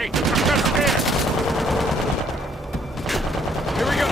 Hey! Here we go.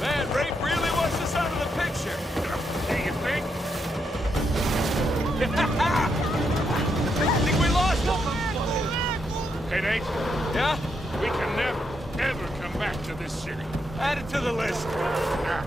Man, really wants us out of the picture. Hey, you think? I think we lost him. Hey, Nate, Yeah? we can never, ever come back to this city. Add it to the list. Ah.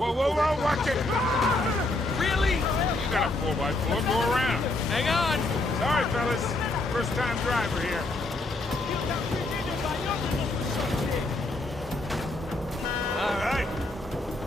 Whoa, whoa, whoa, watch it! Ah, really? You got a 4x4, go around. Hang on. Sorry, fellas. First time driver here. All right.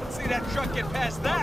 Let's see that truck get past that.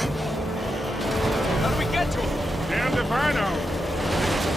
How do we get to him? Damned if I know.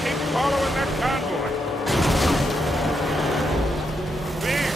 Keep following that convoy. Man,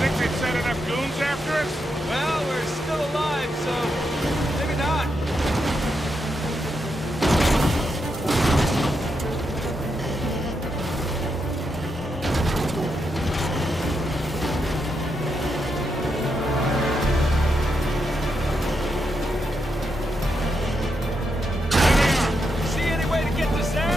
think they've sent enough goons after us? Well, we're still alive, so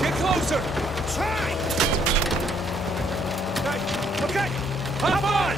Get closer! Okay, on.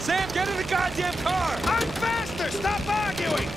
Sam, get in the goddamn car! I'm faster! Stop arguing!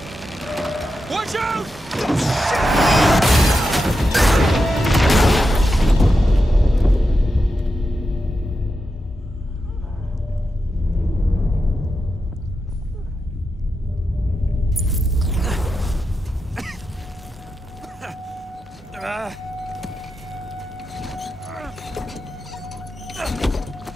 Watch out!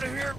Out of here!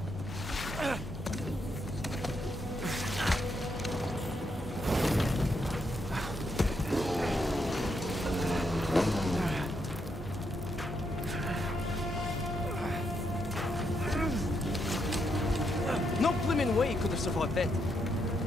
No blimmin' way he could have survived that.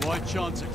Why chance it?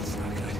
It's not good.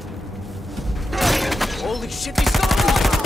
Holy shit, he's still alive!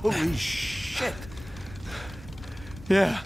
Holy shit! Yeah.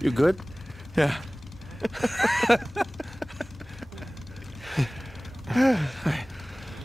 You good? Yeah.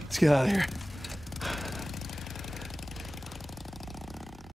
Let's get out of here.